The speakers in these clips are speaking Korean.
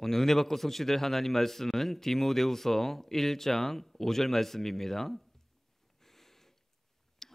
오늘 은혜 받고 성취될 하나님 말씀은 디모데후서 1장 5절 말씀입니다.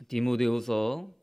디모데후서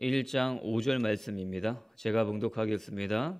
1장 5절 말씀입니다. 제가 봉독하겠습니다.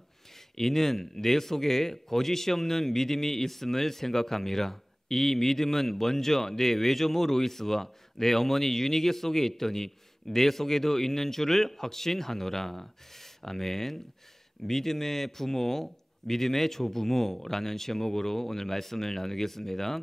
이는 내 속에 거짓이 없는 믿음이 있음을 생각함이라. 이 믿음은 먼저 내 외조모 로이스와 내 어머니 유니게 속에 있더니 내 속에도 있는 줄을 확신하노라. 아멘. 믿음의 부모, 믿음의 조부모라는 제목으로 오늘 말씀을 나누겠습니다.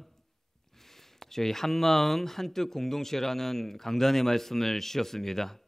저희 한마음 한뜻 공동체라는 강단의 말씀을 주셨습니다.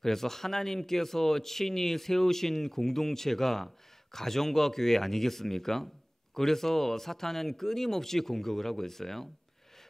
그래서 하나님께서 친히 세우신 공동체가 가정과 교회 아니겠습니까? 그래서 사탄은 끊임없이 공격을 하고 있어요.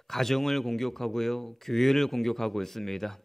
가정을 공격하고요, 교회를 공격하고 있습니다.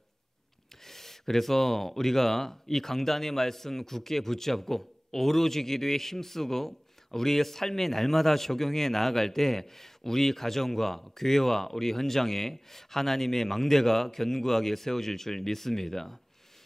그래서 우리가 이 강단의 말씀 굳게 붙잡고 오로지 기도에 힘쓰고 우리의 삶의 날마다 적용해 나아갈 때 우리 가정과 교회와 우리 현장에 하나님의 망대가 견고하게 세워질 줄 믿습니다.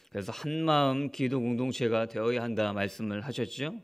그래서 한 마음 기도 공동체가 되어야 한다 말씀을 하셨죠.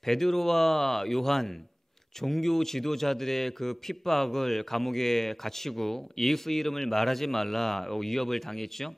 베드로와 요한 종교 지도자들의 그 핍박을 감옥에 갇히고 예수 이름을 말하지 말라 위협을 당했죠.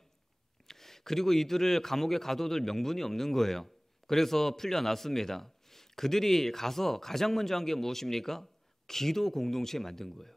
그리고 이들을 감옥에 가둬둘 명분이 없는 거예요. 그래서 풀려났습니다. 그들이 가서 가장 먼저 한 게 무엇입니까? 기도 공동체 만든 거예요.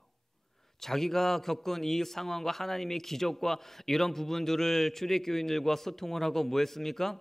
자기가 겪은 이 상황과 하나님의 기적과 이런 부분들을 출애교인들과 소통을 하고 뭐 했습니까?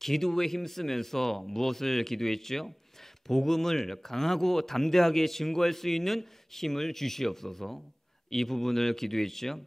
기도에 힘쓰면서 무엇을 기도했죠? 복음을 강하고 담대하게 증거할 수 있는 힘을 주시옵소서. 이 부분을 기도했죠.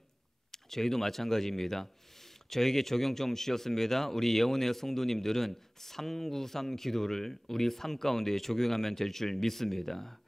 저희도 마찬가지입니다. 저에게 적용 좀 주셨습니다. 우리 예원의 성도님들은 393 기도를 우리 삶 가운데 적용하면 될 줄 믿습니다.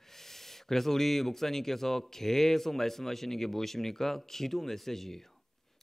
그래서 우리 목사님께서 계속 말씀하시는 게 무엇입니까? 기도 메시지예요.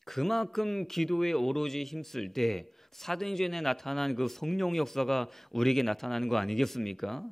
그만큼 기도에 오로지 힘쓸 때 사도행전에 나타난 그 성령 역사가 우리에게 나타나는 거 아니겠습니까?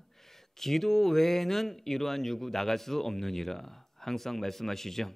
기도 외에는 이러한 유구 나갈 수 없느니라 항상 말씀하시죠.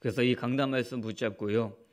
그래서 이 강단 말씀 붙잡고요.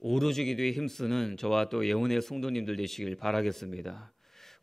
오로지 기도에 힘쓰는 저와 또 예언의 성도님들 되시길 바라겠습니다.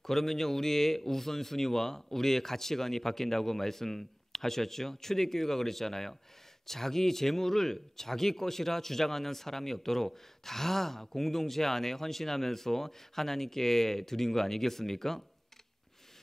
그러면요 우리의 우선순위와 우리의 가치관이 바뀐다고 말씀하셨죠. 초대교회가 그랬잖아요. 자기 재물을 자기 것이라 주장하는 사람이 없도록 다 공동체 안에 헌신하면서 하나님께 드린 거 아니겠습니까?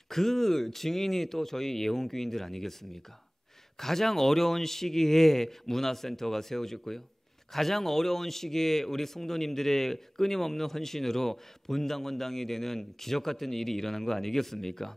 그 증인이 또 저희 예원교인들 아니겠습니까? 가장 어려운 시기에 문화센터가 세워졌고요. 가장 어려운 시기에 우리 성도님들의 끊임없는 헌신으로 본당헌당이 되는 기적 같은 일이 일어난 거 아니겠습니까?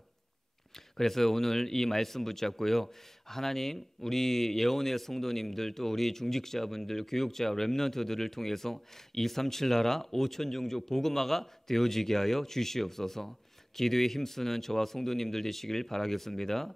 그래서 오늘 이 말씀 붙잡고요. 하나님, 우리 예언의 성도님들 또 우리 중직자분들, 교육자, 렘넌트들을 통해서 237 나라 5천 종족 복음화가 되어지게 하여 주시옵소서. 기도에 힘쓰는 저와 성도님들 되시길 바라겠습니다.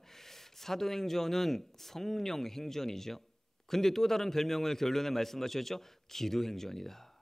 사도행전은 성령 행전이죠. 근데 또 다른 별명을 결론에 말씀하셨죠. 기도 행전이다.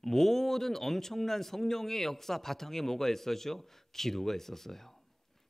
모든 엄청난 성령의 역사 바탕에 뭐가 있었죠? 기도가 있었어요.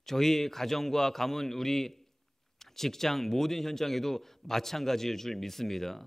저희 가정과 가문 우리 직장 모든 현장에도 마찬가지일 줄 믿습니다.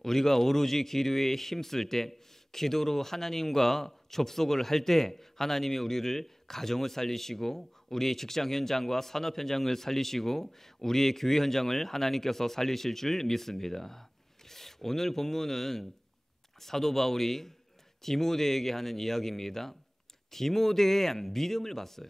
우리가 오로지 기도에 힘쓸 때 기도로 하나님과 접속을 할 때 하나님이 우리를 가정을 살리시고 우리의 직장 현장과 산업 현장을 살리시고 우리의 교회 현장을 하나님께서 살리실 줄 믿습니다. 오늘 본문은 사도 바울이 디모데에게 하는 이야기입니다. 디모데의 믿음을 봤어요.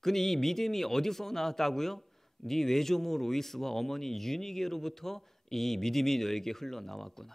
근데 이 믿음이 어디서 나왔다고요? 네 외조모 로이스와 어머니 유니게로부터 이 믿음이 너에게 흘러나왔구나.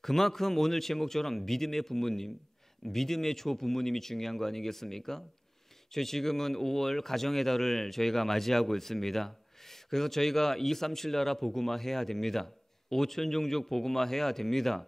그만큼 오늘 제목처럼 믿음의 부모님, 믿음의 조 부모님이 중요한 거 아니겠습니까? 저희 지금은 5월 가정의 달을 저희가 맞이하고 있습니다. 그래서 저희가 237 나라 복음화 해야 됩니다. 5천 종족 복음화 해야 됩니다.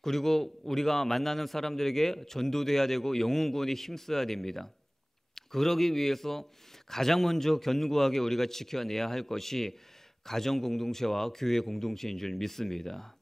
그리고 우리가 만나는 사람들에게 전도돼야 되고 영웅군이 힘써야 됩니다. 그러기 위해서 가장 먼저 견고하게 우리가 지켜내야 할 것이 가정 공동체와 교회 공동체인 줄 믿습니다.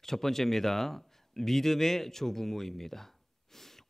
첫 번째입니다. 믿음의 조부모입니다.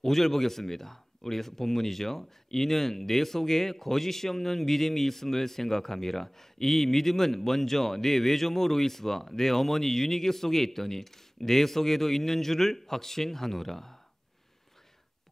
5절 보겠습니다. 우리 본문이죠. 이는 내 속에 거짓이 없는 믿음이 있음을 생각함이라. 이 믿음은 먼저 내 외조모 로이스와 내 어머니 유니게 속에 있더니 내 속에도 있는 줄을 확신하노라.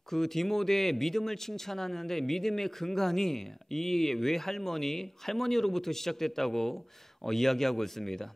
그 디모데의 믿음을 칭찬하는데 믿음의 근간이 이 외할머니 할머니로부터 시작됐다고 어, 이야기하고 있습니다.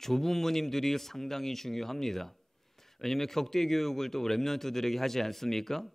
조부모님들이 상당히 중요합니다. 왜냐하면 격대 교육을 또 랩런트들에게 하지 않습니까?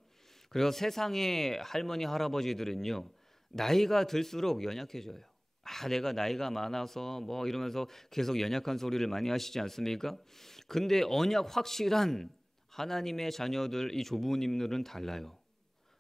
그래서 세상의 할머니 할아버지들은요 나이가 들수록 연약해져요. 아 내가 나이가 많아서 뭐 이러면서 계속 연약한 소리를 많이 하시지 않습니까? 근데 언약 확실한 하나님의 자녀들 이 조부님들은 달라요.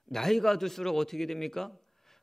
나이가 들수록 어떻게 됩니까?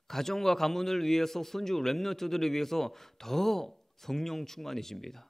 가정과 가문을 위해서 손주 랩너트들을 위해서 더 성령 충만해집니다.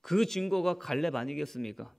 그 증거가 갈렙 아니겠습니까?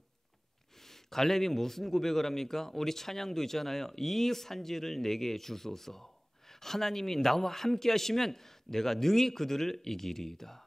갈렙이 무슨 고백을 합니까? 우리 찬양도 있잖아요. 이 산지를 내게 주소서. 하나님이 나와 함께 하시면 내가 능히 그들을 이기리이다.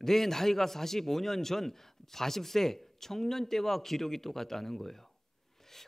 내 나이가 45년 전 40세 청년 때와 기록이 똑같다는 거예요.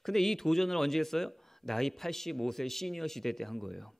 근데 이 도전을 언제 했어요? 나이 85세 시니어 시대 때 한 거예요.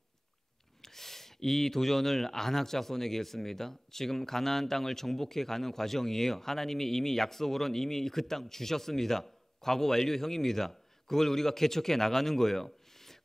이 도전을 안악 자손에게 했습니다. 지금 가나안 땅을 정복해 가는 과정이에요. 하나님이 이미 약속으로는 이미 그 땅 주셨습니다. 과거 완료형입니다. 그걸 우리가 개척해 나가는 거예요.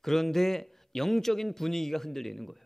그런데 영적인 분위기가 흔들리는 거예요.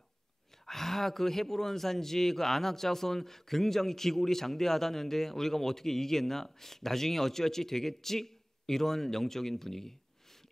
아, 그 헤브론 산지 그 안악 자손 굉장히 기골이 장대하다는데 우리가 뭐 어떻게 이기겠나? 나중에 어찌어찌 되겠지? 이런 영적인 분위기.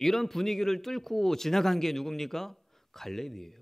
이런 분위기를 뚫고 지나간 게 누굽니까? 갈렙이에요.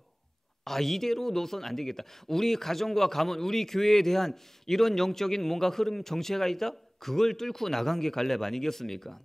아, 이대로 노선 안 되겠다. 우리 가정과 가문, 우리 교회에 대한 이런 영적인 뭔가 흐름 정체가 있다? 그걸 뚫고 나간 게 갈렙 아니겠습니까?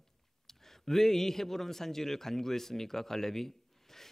왜 이 헤브론 산지를 간구했습니까? 갈렙이?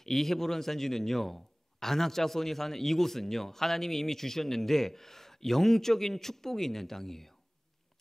이 헤브론 산지는요. 안악 자손이 사는 이곳은요. 하나님이 이미 주셨는데 영적인 축복이 있는 땅이에요.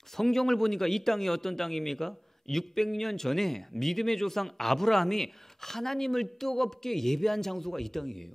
성경을 보니까 이 땅이 어떤 땅입니까? 600년 전에 믿음의 조상 아브라함이 하나님을 뜨겁게 예배한 장소가 이 땅이에요.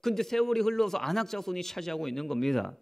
근데 세월이 흘러서 안악 자손이 차지하고 있는 겁니다.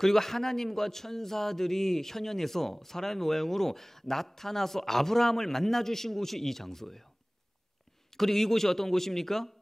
그리고 하나님과 천사들이 현현해서 사람의 모양으로 나타나서 아브라함을 만나 주신 곳이 이 장소예요. 그리고 이곳이 어떤 곳입니까?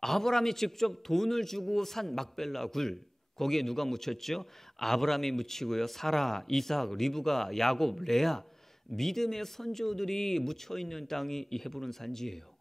아브라함이 직접 돈을 주고 산 막벨라 굴. 거기에 누가 묻혔죠? 아브라함이 묻히고요. 사라, 이삭, 리브가, 야곱, 레아 믿음의 선조들이 묻혀 있는 땅이 이 헤브론 산지예요.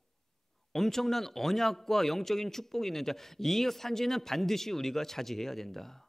엄청난 언약과 영적인 축복이 있는데 이 산지는 반드시 우리가 차지해야 된다.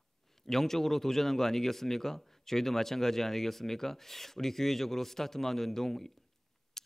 영적으로 도전한 거 아니겠습니까? 저희도 마찬가지 아니겠습니까? 우리 교회적으로 스타트만 운동,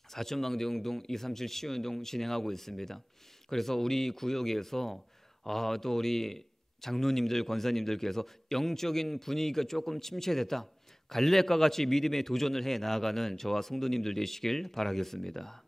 사천망대 운동, 237 시위 운동 진행하고 있습니다. 그래서 우리 구역에서 아, 또 우리 장로님들, 권사님들께서 영적인 분위기가 조금 침체됐다. 갈렙과 같이 믿음의 도전을 해 나아가는 저와 성도님들 되시길 바라겠습니다.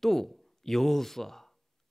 또 여호수아,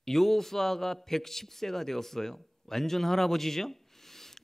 여호수아가 110세가 되었어요. 완전 할아버지죠.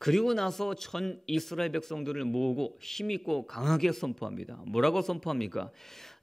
그리고 나서 전 이스라엘 백성들을 모으고 힘있고 강하게 선포합니다. 뭐라고 선포합니까?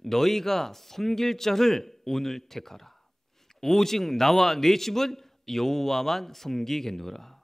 너희가 섬길 자를 오늘 택하라. 오직 나와 내 집은 여호와만 섬기겠노라.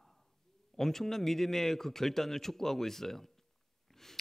엄청난 믿음의 그 결단을 촉구하고 있어요.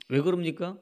왜 그럽니까?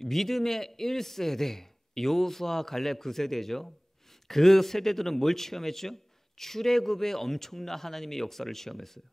믿음의 1세대 여호수아 갈렙 그 세대죠. 그 세대들은 뭘 체험했죠? 출애굽의 엄청난 하나님의 역사를 체험했어요.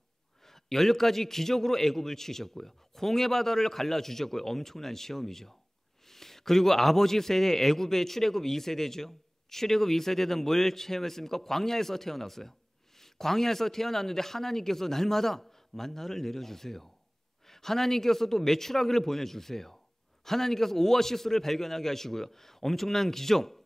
열 가지 기적으로 애굽을 치셨고요. 홍해 바다를 갈라 주셨고요. 엄청난 시험이죠. 그리고 아버지 세대 애굽의 출애굽 2세대죠. 출애굽 2세대는 뭘 체험했습니까? 광야에서 태어났어요. 광야에서 태어났는데 하나님께서 날마다 만나를 내려주세요. 하나님께서 또 메추라기를 보내주세요. 하나님께서 오아시스를 발견하게 하시고요. 엄청난 기적.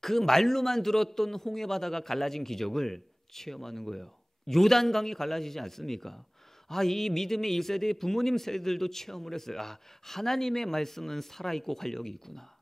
그 말로만 들었던 홍해 바다가 갈라진 기적을 체험하는 거예요. 요단강이 갈라지지 않습니까? 아, 이 믿음의 1세대 부모님 세대들도 체험을 했어요. 아, 하나님의 말씀은 살아있고 활력이 있구나.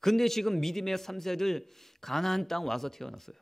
근데 지금 믿음의 3세들 가나안 땅 와서 태어났어요.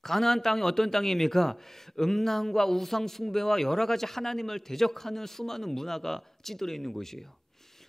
가나안 땅이 어떤 땅입니까? 음란과 우상 숭배와 여러 가지 하나님을 대적하는 수많은 문화가 찌들어 있는 곳이에요.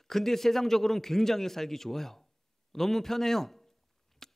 근데 세상적으로는 굉장히 살기 좋아요. 너무 편해요.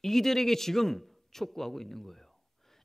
이들에게 지금 촉구하고 있는 거예요.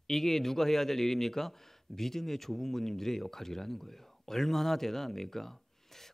이게 누가 해야 될 일입니까? 믿음의 조부모님들의 역할이라는 거예요. 얼마나 대단합니까?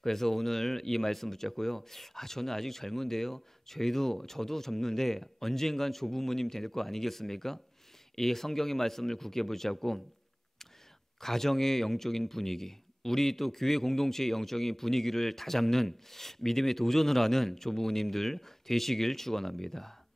그래서 오늘 이 말씀 붙잡고요. 아, 저는 아직 젊은데요. 저희도 저도 젊는데 언젠간 조부모님 될 거 아니겠습니까? 이 성경의 말씀을 굳게 붙잡고 가정의 영적인 분위기, 우리 또 교회 공동체의 영적인 분위기를 다 잡는 믿음의 도전을 하는 조부모님들 되시길 축원합니다.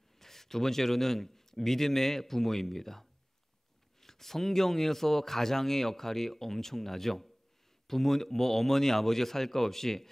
두 번째로는 믿음의 부모입니다. 성경에서 가장의 역할이 엄청나죠. 부모 뭐 어머니 아버지 살거 없이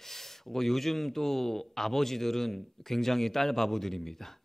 뭐 요즘 또 아버지들은 굉장히 딸 바보들입니다.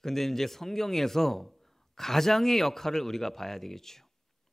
근데 이제 성경에서 가장의 역할을 우리가 봐야 되겠죠.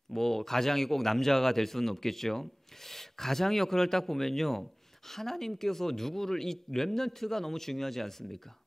뭐 가장이 꼭 남자가 될 수는 없겠죠. 가장의 역할을 딱 보면요. 하나님께서 누구를 이 렘넌트가 너무 중요하지 않습니까?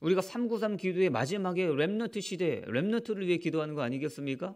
우리가 393 기도의 마지막에 렘넌트 시대, 렘넌트를 위해 기도하는 거 아니겠습니까?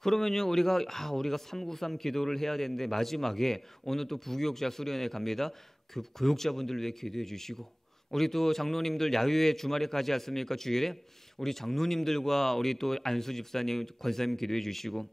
그러면요 우리가 아 우리가 393 기도를 해야 되는데 마지막에 오늘 또 부교육자 수련회 갑니다. 교, 교육자분들 위해 기도해 주시고 우리 또 장로님들 야유회 주말에 가지 않습니까 주일에 우리 장로님들과 우리 또 안수 집사님 권사님 기도해 주시고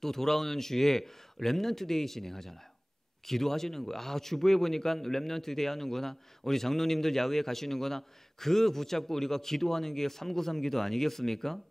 또 돌아오는 주에 Remnant Day 진행하잖아요. 기도하시는 거예요. 아, 주보에 보니까 Remnant Day 하는구나. 우리 장로님들 야외에 가시는구나. 그 붙잡고 우리가 기도하는 게 393 기도 아니겠습니까?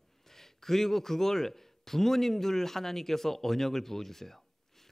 그리고 그걸 부모님들 하나님께서 언약을 부어 주세요.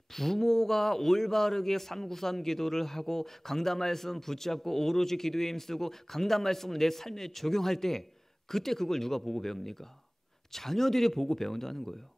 부모가 올바르게 393 기도를 하고 강단 말씀 붙잡고 오로지 기도에 힘쓰고 강단 말씀을 내 삶에 적용할 때 그때 그걸 누가 보고 배웁니까? 자녀들이 보고 배운다는 거예요.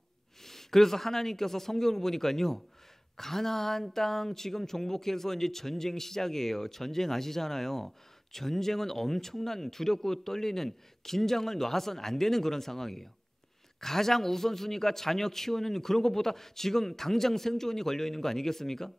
그래서 하나님께서 성경을 보니까요. 가나안 땅 지금 정복해서 이제 전쟁 시작이에요. 전쟁 아시잖아요. 전쟁은 엄청난 두렵고 떨리는 긴장을 놔선 안 되는 그런 상황이에요. 가장 우선순위가 자녀 키우는 그런 것보다 지금 당장 생존이 걸려 있는 거 아니겠습니까?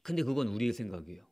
근데 그건 우리의 생각이에요.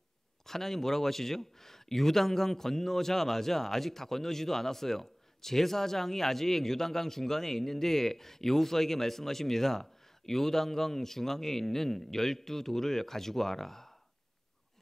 하나님 뭐라고 하시죠? 요단강 건너자마자 아직 다 건너지도 않았어요. 제사장이 아직 요단강 중간에 있는데 여호수아에게 말씀하십니다. 요단강 중앙에 있는 열두 돌을 가지고 와라.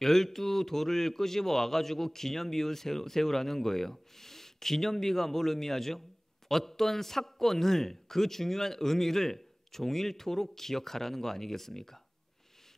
열두 돌을 끄집어 와가지고 기념비를 세우라는 거예요. 기념비가 뭘 의미하죠? 어떤 사건을 그 중요한 의미를 종일토록 기억하라는 거 아니겠습니까?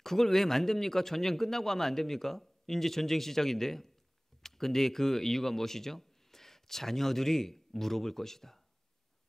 그걸 왜 만듭니까? 전쟁 끝나고 하면 안 됩니까? 이제 전쟁 시작인데. 근데 그 이유가 무엇이죠? 자녀들이 물어볼 것이다.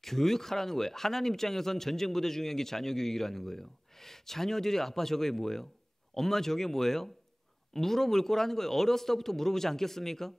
교육하라는 거예요. 하나님 입장에선 전쟁보다 중요한 게 자녀 교육이라는 거예요. 자녀들이 아빠 저게 뭐예요? 엄마 저게 뭐예요? 물어볼 거라는 거예요. 어렸을 때부터 물어보지 않겠습니까?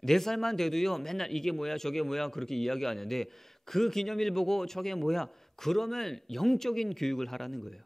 네 살만 돼도요, 맨날 이게 뭐야, 저게 뭐야, 그렇게 이야기하는데 그 기념일 보고 저게 뭐야, 그러면 영적인 교육을 하라는 거예요.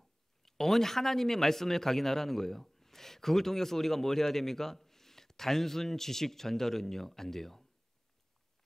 온 하나님의 말씀을 각인하라는 거예요. 그걸 통해서 우리가 뭘 해야 됩니까? 단순 지식 전달은요, 안 돼요.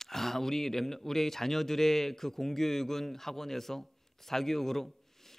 아, 우리 우리 자녀들의 그 공교육은 학원에서 사교육으로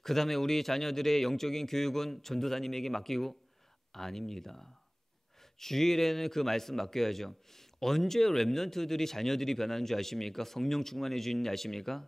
그 다음에 우리 자녀들의 영적인 교육은 전도사님에게 맡기고 아닙니다. 주일에는 그 말씀 맡겨야죠. 언제 랩런트들이 자녀들이 변하는 줄 아십니까? 성령 충만해 주는 아십니까?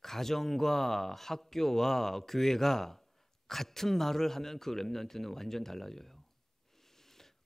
가정과 학교와 교회가 같은 말을 하면 그 랩런트는 완전 달라져요.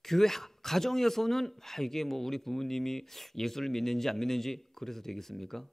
교회 가정에서는 아, 이게 뭐 우리 부모님이 예수를 믿는지 안 믿는지 그래서 되겠습니까?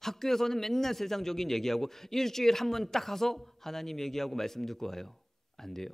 학교에서는 맨날 세상적인 얘기하고 일주일 한 번 딱 가서 하나님 얘기하고 말씀 듣고 와요. 안 돼요.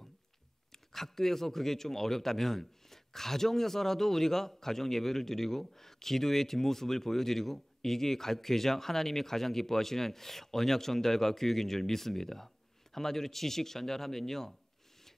학교에서 그게 좀 어렵다면 가정에서라도 우리가 가정 예배를 드리고 기도의 뒷모습을 보여드리고 이게 괴장 하나님이 가장 기뻐하시는 언약 전달과 교육인 줄 믿습니다. 한마디로 지식 전달하면요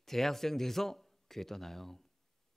대학생 돼서 교회 떠나요.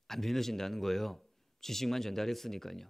안 믿어진다는 거예요. 지식만 전달했으니까요.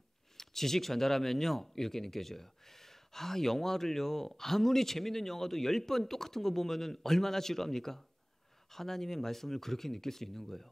지식 전달하면요 이렇게 느껴져요. 아 영화를요 아무리 재밌는 영화도 열 번 똑같은 거 보면은 얼마나 지루합니까? 하나님의 말씀을 그렇게 느낄 수 있는 거예요.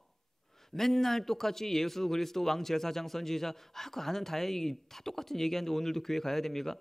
맨날 똑같이 예수 그리스도 왕 제사장 선지자 아 그 아는 다 얘기 다 똑같은 얘기하는데 오늘도 교회 가야 됩니까?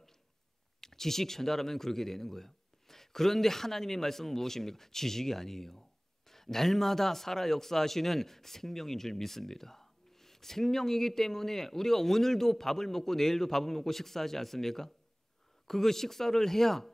지식 전달하면 그렇게 되는 거예요. 그런데 하나님의 말씀은 무엇입니까? 지식이 아니에요. 날마다 살아 역사하시는 생명인 줄 믿습니다. 생명이기 때문에 우리가 오늘도 밥을 먹고 내일도 밥을 먹고 식사하지 않습니까? 그거 식사를 해야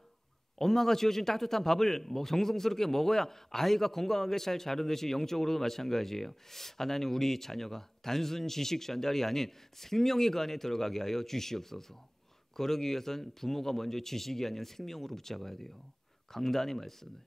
엄마가 지어준 따뜻한 밥을 뭐 정성스럽게 먹어야 아이가 건강하게 잘 자르듯이 영적으로도 마찬가지예요. 하나님 우리 자녀가 단순 지식 전달이 아닌 생명이 그 안에 들어가게 하여 주시옵소서. 그러기 위해선 부모가 먼저 지식이 아닌 생명으로 붙잡아야 돼요. 강단의 말씀을.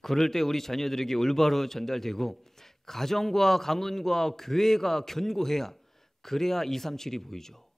그럴 때 우리 자녀들에게 올바로 전달되고 가정과 가문과 교회가 견고해야 그래야 237이 보이죠.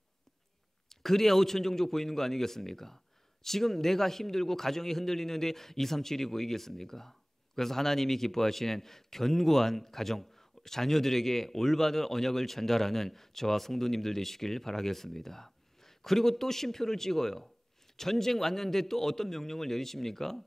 그래야 5천 종족 보이는 거 아니겠습니까? 지금 내가 힘들고 가정이 흔들리는데 237이 보이겠습니까? 그래서 하나님이 기뻐하시는 견고한 가정, 자녀들에게 올바른 언약을 전달하는 저와 성도님들 되시길 바라겠습니다. 그리고 또 쉼표를 찍어요. 전쟁 왔는데 또 어떤 명령을 내리십니까?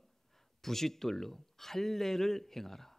부싯돌로 할례를 행하라.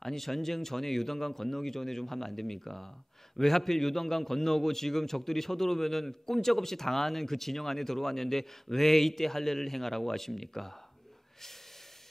아니 전쟁 전에 요단강 건너기 전에 좀 하면 안 됩니까? 왜 하필 요단강 건너고 지금 적들이 쳐들어오면은 꼼짝없이 당하는 그 진영 안에 들어왔는데 왜 이때 할례를 행하라고 하십니까?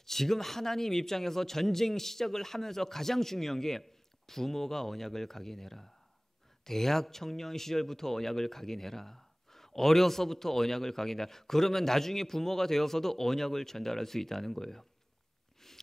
지금 하나님 입장에서 전쟁 시작을 하면서 가장 중요한 게 부모가 언약을 각인해라. 대학 청년 시절부터 언약을 각인해라. 어려서부터 언약을 각인해라. 그러면 나중에 부모가 되어서도 언약을 전달할 수 있다는 거예요.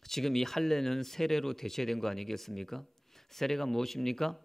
지금 이 할례는 세례로 대체된 거 아니겠습니까? 세례가 무엇입니까?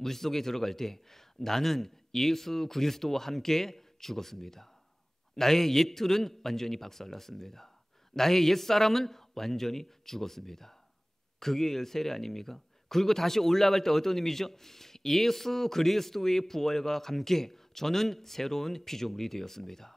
물 속에 들어갈 때 나는 예수 그리스도와 함께 죽었습니다. 나의 옛 틀은 완전히 박살났습니다. 나의 옛 사람은 완전히 죽었습니다. 그게 세례 아닙니까? 그리고 다시 올라갈 때 어떤 의미죠? 예수 그리스도의 부활과 함께 저는 새로운 피조물이 되었습니다.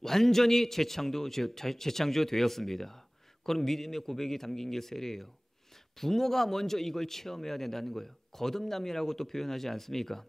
완전히 재창조 재창조 되었습니다. 그런 믿음의 고백이 담긴 게 세례예요. 부모가 먼저 이걸 체험해야 된다는 거예요. 거듭남이라고 또 표현하지 않습니까?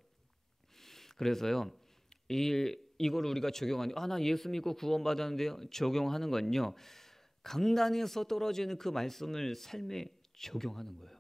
그래서요. 이 이걸 우리가 적용하는 아나 예수 믿고 구원받았는데요. 적용하는 건요. 강단에서 떨어지는 그 말씀을 삶에 적용하는 거예요.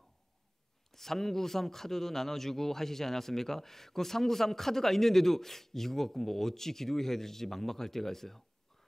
393 카드도 나눠주고 하시지 않았습니까? 그 393 카드가 있는데도 이거 갖고 뭐 어찌 기도해야 될지 막막할 때가 있어요.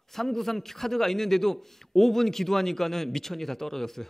393 카드가 있는데도 5분 기도하니까는 미천이 다 떨어졌어요.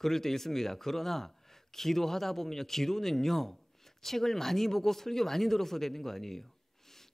그럴 때 있습니다. 그러나 기도하다 보면요. 기도는요. 책을 많이 보고 설교 많이 들어서 되는 거 아니에요.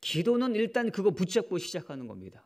기도는 일단 그거 붙잡고 시작하는 겁니다.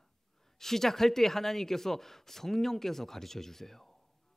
시작할 때 하나님께서 성령께서 가르쳐 주세요.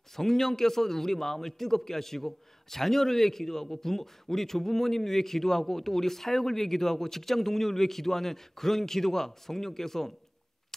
성령께서 우리 마음을 뜨겁게 하시고 자녀를 위해 기도하고 부모, 우리 조부모님 위해 기도하고 또 우리 사역을 위해 기도하고 직장 동료를 위해 기도하는 그런 기도가 성령께서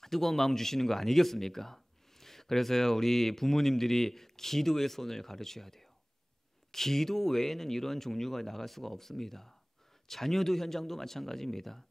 뜨거운 마음 주시는 거 아니겠습니까? 그래서요, 우리 부모님들이 기도의 손을 가르쳐야 돼요. 기도 외에는 이런 종류가 나갈 수가 없습니다. 자녀도 현장도 마찬가지입니다.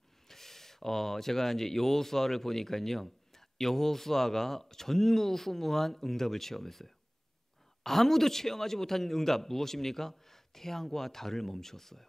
어, 제가 이제 여호수아를 보니까요. 여호수아가 전무후무한 응답을 체험했어요. 아무도 체험하지 못한 응답 무엇입니까? 태양과 달을 멈췄어요.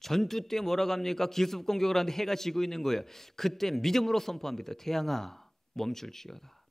전투 때 뭐라고 합니까? 기습 공격을 하는데 해가 지고 있는 거예요. 그때 믿음으로 선포합니다. 태양아 멈출지어다.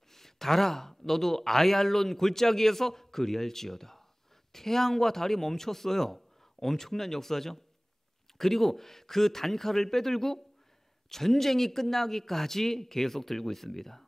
달아 너도 아얄론 골짜기에서 그리할지어다. 태양과 달이 멈췄어요. 엄청난 역사죠. 그리고 그 단칼을 빼들고 전쟁이 끝나기까지 계속 들고 있습니다.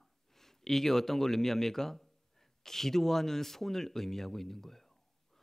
이게 어떤 걸 의미합니까? 기도하는 손을 의미하고 있는 거예요.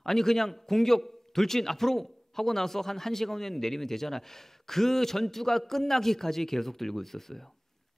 아니 그냥 공격 돌진 앞으로 하고 나서 한 1시간 후에 내리면 되잖아요. 그 전투가 끝나기까지 계속 들고 있었어요.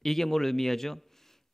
이게 뭘 의미하죠?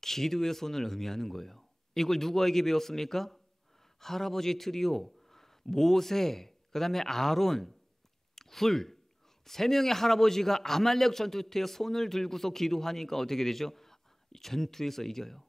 기도의 손을 의미하는 거예요. 이걸 누구에게 배웠습니까? 할아버지 트리오, 모세, 그 다음에 아론, 훌. 세 명의 할아버지가 아말렉 전투터에 손을 들고서 기도하니까 어떻게 되죠? 전투에서 이겨요.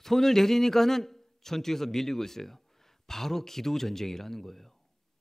손을 내리니까는 전투에서 밀리고 있어요. 바로 기도 전쟁이라는 거예요.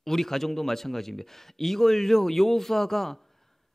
우리 가정도 마찬가지입니다. 이걸요 여호수아가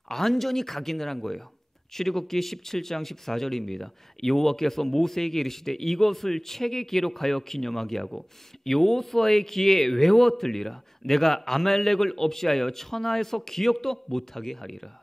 안전히 각인을 한 거예요. 출애굽기 17장 14절입니다. 여호와께서 모세에게 이르시되 이것을 책에 기록하여 기념하게 하고 여호수아의 귀에 외워 들리라. 내가 아말렉을 없이하여 천하에서 기억도 못하게 하리라.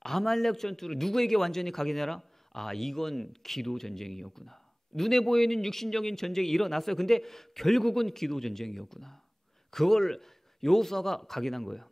아말렉 전투를 누구에게 완전히 각인해라? 아 이건 기도 전쟁이었구나. 눈에 보이는 육신적인 전쟁이 일어났어요. 근데 결국은 기도 전쟁이었구나. 그걸 여호수아가 각인한 거예요.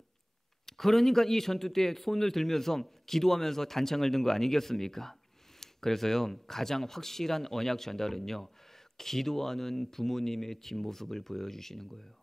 그러니까 이 전투 때 손을 들면서 기도하면서 단창을 든 거 아니겠습니까? 그래서요 가장 확실한 언약 전달은요 기도하는 부모님의 뒷모습을 보여주시는 거예요.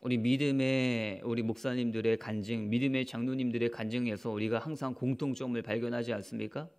우리 믿음의 우리 목사님들의 간증, 믿음의 장로님들의 간증에서 우리가 항상 공통점을 발견하지 않습니까?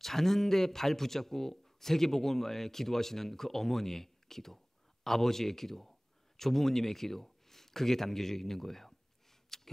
자는데 발 붙잡고 세계복음을 기도하시는 그 어머니의 기도, 아버지의 기도, 조부모님의 기도 그게 담겨져 있는 거예요.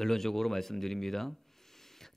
결론적으로 말씀드립니다.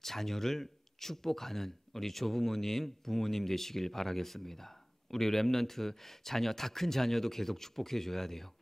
자녀를 축복하는 우리 조부모님, 부모님 되시길 바라겠습니다. 우리 랩런트 자녀 다 큰 자녀도 계속 축복해 줘야 돼요.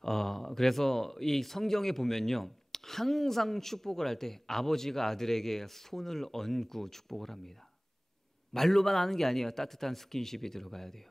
어, 그래서 이 성경에 보면요. 항상 축복을 할 때 아버지가 아들에게 손을 얹고 축복을 합니다. 말로만 하는 게 아니에요. 따뜻한 스킨십이 들어가야 돼요.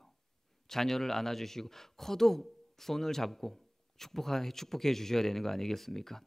자녀를 안아주시고 커도 손을 잡고 축복해, 축복해 주셔야 되는 거 아니겠습니까?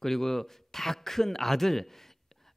그리고 다 큰 아들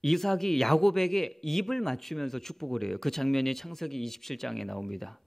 이삭이 야곱에게 입을 맞추면서 축복을 해요. 그 장면이 창세기 27장에 나옵니다.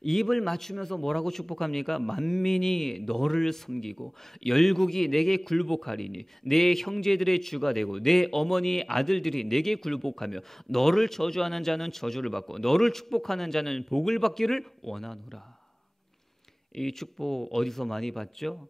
입을 맞추면서 뭐라고 축복합니까? 만민이 너를 섬기고 열국이 내게 굴복하리니 내 형제들의 주가 되고 내 어머니 아들들이 내게 굴복하며 너를 저주하는 자는 저주를 받고 너를 축복하는 자는 복을 받기를 원하노라. 이 축복 어디서 많이 받죠?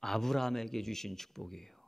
아브라함에게 주신 축복이에요.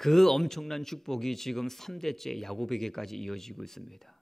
그 엄청난 축복이 지금 3대째 야곱에게까지 이어지고 있습니다.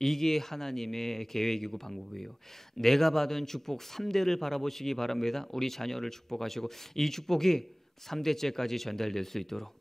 이게 하나님의 계획이고 방법이에요. 내가 받은 축복 3대를 바라보시기 바랍니다. 우리 자녀를 축복하시고 이 축복이 3대째까지 전달될 수 있도록.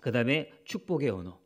그 다음에 축복의 언어.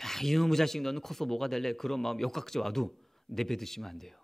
아, 이놈의 자식 너는 커서 뭐가 될래? 그런 마음 역각지 와도 내뱉으시면 안 돼요.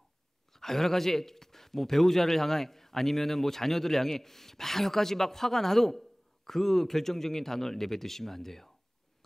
아, 여러 가지 뭐 배우자를 향해 아니면은 뭐 자녀들을 향해 막 여러 가지 막 화가 나도 그 결정적인 단어를 내뱉으시면 안 돼요.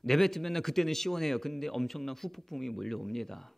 내뱉으면 그때는 시원해요. 근데 엄청난 후폭풍이 몰려옵니다.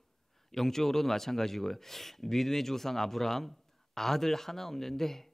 영적으로도 마찬가지고요. 믿음의 조상 아브라함 아들 하나 없는데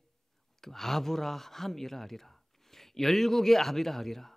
그 아브라함이라 하리라. 열국의 아비라 하리라.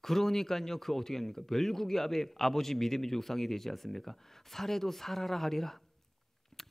그러니까요. 그 어떻게 합니까? 열국의 아비 아버지 믿음의 조상이 되지 않습니까? 살해도 살아라 하리라.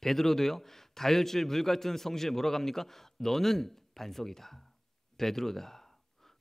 베드로도요. 다혈질 물 같은 성질 뭐라 합니까? 너는 반석이다. 베드로다.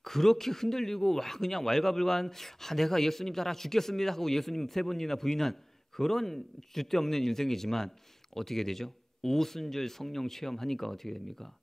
그렇게 흔들리고 와 그냥 왈가불관 아, 내가 예수님 따라 죽겠습니다 하고 예수님 세 번이나 부인한 그런 주대 없는 인생이지만 어떻게 되죠? 오순절 성령 체험하니까 어떻게 됩니까?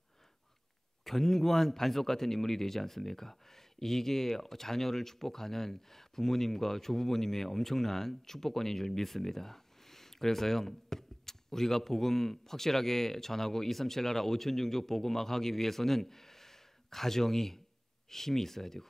견고한 반석 같은 인물이 되지 않습니까? 이게 자녀를 축복하는 부모님과 조부모님의 엄청난 축복권인 줄 믿습니다. 그래서요. 우리가 복음 확실하게 전하고 237 나라 5천 종족 복음화하기 위해서는 가정이 힘이 있어야 되고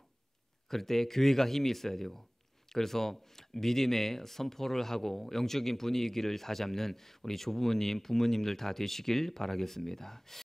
그럴 때 교회가 힘이 있어야 되고 그래서 믿음의 선포를 하고 영적인 분위기를 다잡는 우리 조부모님, 부모님들 다 되시길 바라겠습니다.